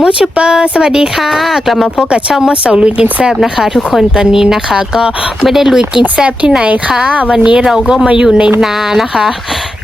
มูชูเปอร์สวัสดีค่ะ กลับมาพบกับช่องมดเสาลุยกินแซบนะคะ ทุกคนตอนนี้นะคะ ก็ไม่ได้ลุยกินแซบที่ไหนค่ะ วันนี้เราก็มาอยู่ในนานะคะ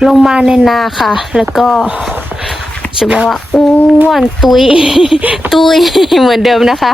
ลงมาในนาค่ะ แล้วก็จะบอกว่าอ้วนตุยตุยเหมือนเดิมนะคะ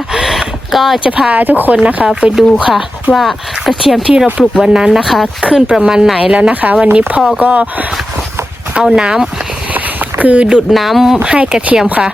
ก็จะพาทุกคนนะคะไปดูค่ะ ว่ากระเทียมที่เราปลูกวันนั้นนะคะ ขึ้นประมาณไหนแล้วนะคะ วันนี้พ่อก็เอาน้ำคือดุดน้ำให้กระเทียมค่ะ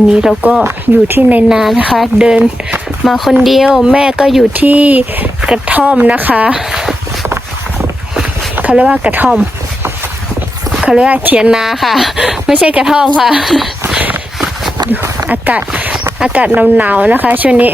วันนี้เราก็อยู่ที่ในนานะคะ เดินมาคนเดียวแม่ก็อยู่ที่กระท่อมนะคะเขาเรียกว่ากระท่อมเขาเรียกว่าเทียนนาค่ะ ไม่ใช่กระท่อมค่ะ อากาศอากาศหนาวๆนะคะ ช่วงนี้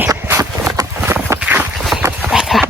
ไปค่ะ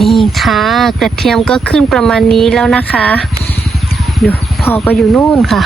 นี่ค่ะ กระเทียมก็ขึ้นประมาณนี้แล้วนะคะ พ่อก็อยู่นู่นค่ะ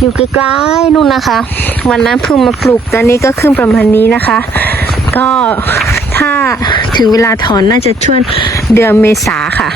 อยู่ใกล้ๆนู่นนะคะ วันนั้นเพิ่งมาปลูกตอนนี้ก็ขึ้นประมาณนี้นะคะ ก็ถ้าถึงเวลาถอนน่าจะช่วงเดือนเมษาค่ะ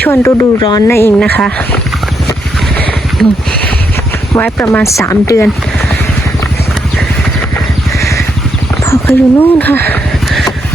ช่วงฤดูร้อนนั่นเองนะคะ ไว้ประมาณสามเดือนพ่อก็อยู่นู่นค่ะ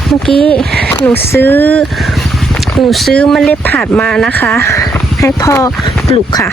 เมื่อกี้หนูซื้อ หนูซื้อเมล็ดผัดมานะคะ ให้พ่อปลูกค่ะ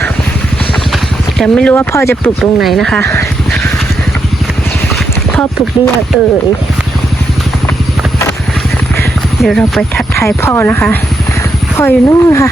แต่ไม่รู้ว่าพ่อจะปลูกตรงไหนนะคะ พ่อปลูกนี่ยังเอ่ยเดี๋ยวเราไปทักทายพ่อนะคะ พ่ออยู่นู่นค่ะ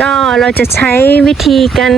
ก็เราจะใช้วิธีการ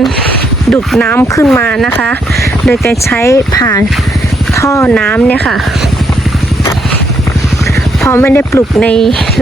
ดุดน้ำขึ้นมานะคะ โดยการใช้ผ่านท่อน้ำเนี่ยค่ะ ราะไม่ได้ปลูกใน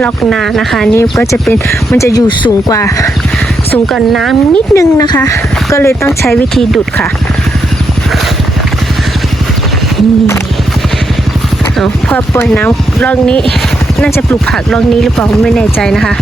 ล็อกนานะคะ นี่ก็จะเป็นมันจะอยู่สูงกว่า สูงกว่าน้ำนิดนึงนะคะ ก็เลยต้องใช้วิธีดุดค่ะนี่เอาพอปล่อยน้ำลอกนี้ น่าจะปลูกผักลอกนี้หรือเปล่าไม่แน่ใจนะคะ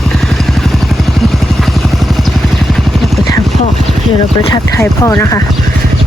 เราไปทางพ่อเดี๋ยวเราไปทักทายพ่อนะคะ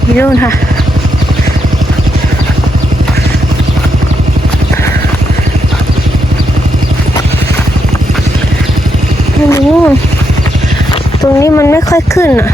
นี่นู่นค่ะ ไม่ตรงนี้มันไม่ค่อยขึ้นอะ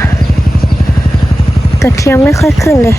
กระเทียมไม่ค่อยขึ้นเลย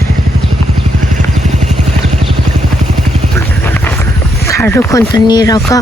ค่ะทุกคนตอนนี้เราก็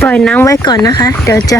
ปล่อยน้ำไว้ก่อนนะคะ เดี๋ยวจะ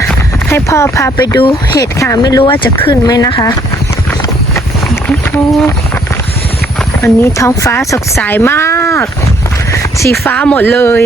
ให้พ่อพาไปดูเห็ดค่ะ ไม่รู้ว่าจะขึ้นไหมนะคะ วันนี้ท้องฟ้าสดใสมาก สีฟ้าหมดเลย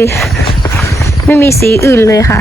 ไม่มีสีอื่นเลยค่ะ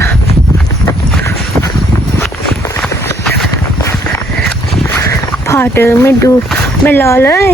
พอเดินไม่ดูไม่รอเลย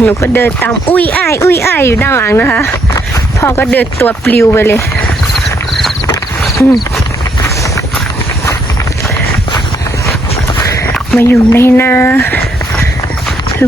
หนูก็เดินตามอุ้ยอ้ายอุ้ยอ้ายอยู่ด้านหลังนะคะ พ่อก็เดินตัวปลิวไปเลยมมาอยู่ในนา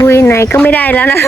ลุยไหนก็ไม่ได้แล้วนะ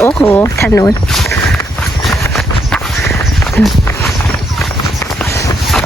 โอ้โหถนน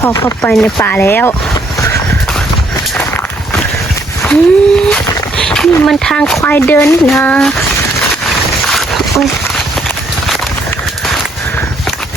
พอเข้าไปในป่าแล้วอืมนี่มันทางควายเดินนี่นะโอ้ย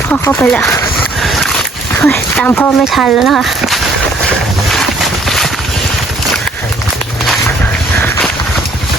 พ่อเข้าไปแล้วเฮ้ยตามพ่อไม่ทันแล้วนะคะ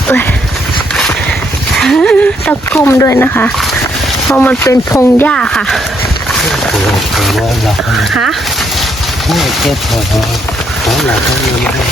เอ้ยตะกลมด้วยนะคะ เพราะมันเป็นพงหญ้าค่ะฮะ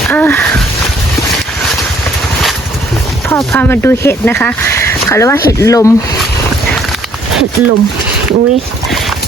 เออพ่อพามาดูเห็ดนะคะ เขาเรียกว่าเห็ดลม เห็ดลม อุ้ย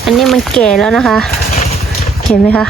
อันนี้มันแก่แล้วนะคะ เห็นไหมคะ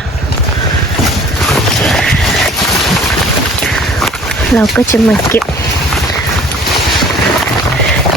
เราก็จะมาเก็บ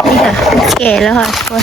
นี่ค่ะ แก่แล้วค่ะทุกคน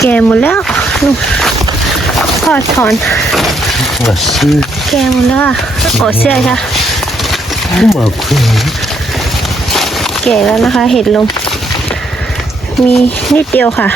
แก่หมดแล้วนู่ พ่อถอนแกงหมดแล้วอะโอ้เสียค่ะแก่แล้วนะคะ เห็ดลม มีนิดเดียวค่ะ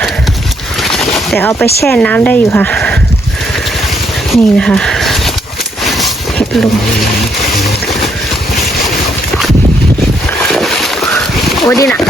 แต่เอาไปแช่น้ำได้อยู่ค่ะ นี่นะคะ เห็ดลมโอ้ดีนะ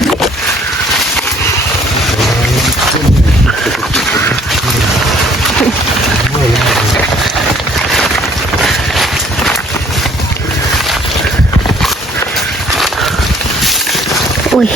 ย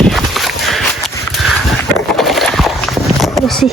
ดูสิ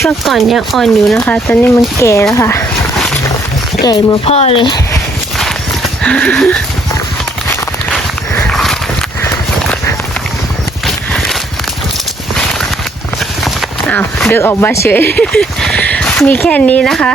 ช่วงก่อนยังอ่อนอยู่นะคะ ตอนนี้มันแก่แล้วค่ะ แก่เหมือนพ่อเลย อ้าวเดินออกมาเฉย มีแค่นี้นะคะ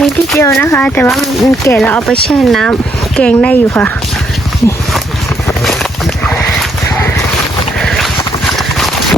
มีที่เดียวนะคะ แต่ว่ามันแก่แล้วเอาไปแช่น้ำแกงได้อยู่ค่ะ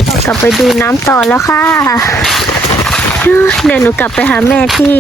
นี่กลับไปดูน้ำต่อแล้วค่ะ เดี๋ยวหนูกลับไปหาแม่ที่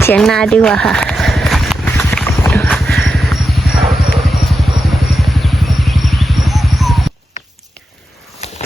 เถียงนาดีกว่าค่ะ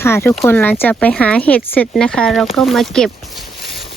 ค่ะทุกคนหลังจากไปหาเห็ดเสร็จนะคะ เราก็มาเก็บ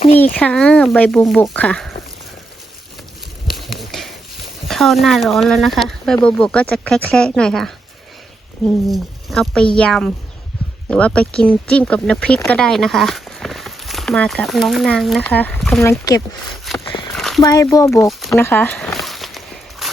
นี่ค่ะ ใบบุบกค่ะ เข้าหน้าร้อนแล้วนะคะ ใบบุบกก็จะแคละๆหน่อยค่ะนี่เอาไปยำหรือว่าไปกินจิ้มกับน้ำพริกก็ได้นะคะ มากับน้องนางนะคะกำลังเก็บใบบัวบกนะคะ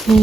นี่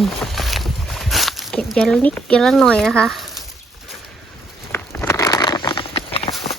เก็บอยางละนิดอยางละหน่อยนะคะ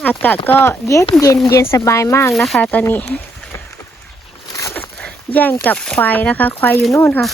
อากาศก็เย็นเย็นเย็นสบายมากนะคะ ตอนนี้ แย่งกับควายนะคะ ควายอยู่นู่นค่ะ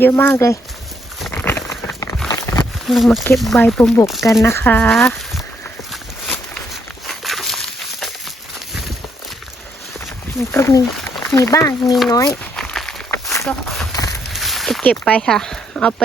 เยอะมากเลย เรามาเก็บใบบมบกกันนะคะ มันก็มีมีบ้างมีน้อย ก็เก็บไปค่ะ เอาไป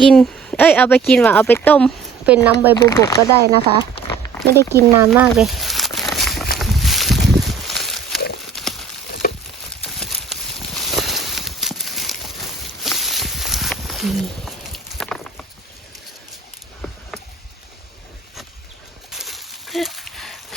กิน เอ้ย เอาไปกินว่าเอาไปต้ม เป็นน้ำใบบุบกก็ได้นะคะ ไม่ได้กินนานมากเลย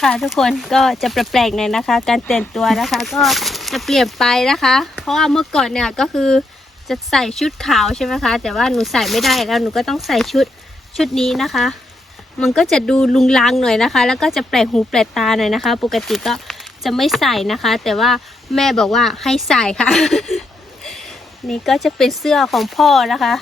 ค่ะ ทุกคนก็จะแปลกๆหน่อยนะคะ การแต่งตัวนะคะ ก็จะเปลี่ยนไปนะคะ เพราะว่าเมื่อก่อนเนี่ยก็คือจะใส่ชุดขาวใช่ไหมคะ แต่ว่าหนูใส่ไม่ได้แล้วหนูก็ต้องใส่ชุดชุดนี้นะคะ มันก็จะดูลุงลังหน่อยนะคะ แล้วก็จะแปลกหูแปลกตาหน่อยนะคะ ปกติก็จะไม่ใส่นะคะ แต่ว่าแม่บอกว่าให้ใส่ค่ะ นี่ก็จะเป็นเสื้อของพ่อนะคะ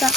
ก็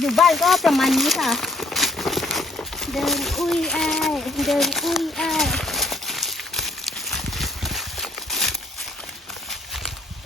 อยู่บ้านก็ประมาณนี้ค่ะ อุ้ยอ้ายเดินอุ้ยอ้าย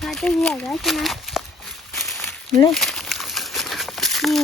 พาจะเหยียบแล้วใช่ไหมเลยนี่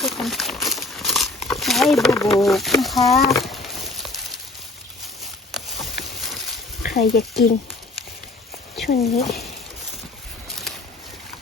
ทุกคนใช้บุบกนะคะใครจะกินช่วงนี้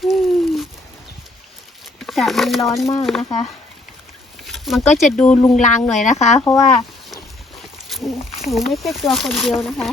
อืมอากาศมันร้อนมากนะคะ มันก็จะดูลุงลางหน่อยนะคะ เพราะว่าหนูไม่ใช่ตัวคนเดียวนะคะ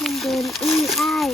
มันเดินอื้ออ้าย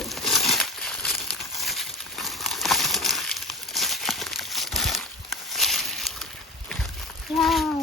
ว้าว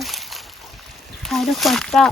ค่ะทุกคนก็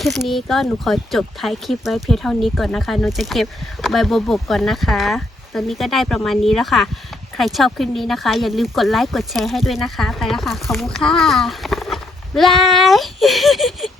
คลิปนี้ก็หนูขอจบท้ายคลิปไว้เพียงเท่านี้ก่อนนะคะ หนูจะเก็บใบโบบกก่อนนะคะ ตอนนี้ก็ได้ประมาณนี้แล้วค่ะ ใครชอบคลิปนี้นะคะ อย่าลืมกดไลค์กดแชร์ให้ด้วยนะคะ ไปแล้วค่ะ ขอบคุณค่ะบ๊ายบาย